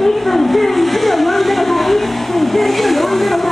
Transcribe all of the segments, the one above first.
1分10秒40対1分19秒40対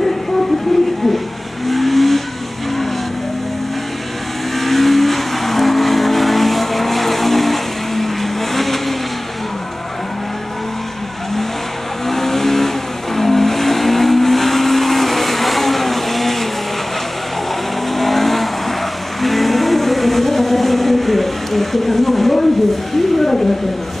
選手、えー、定間の49秒台となっております。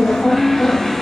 Thank you.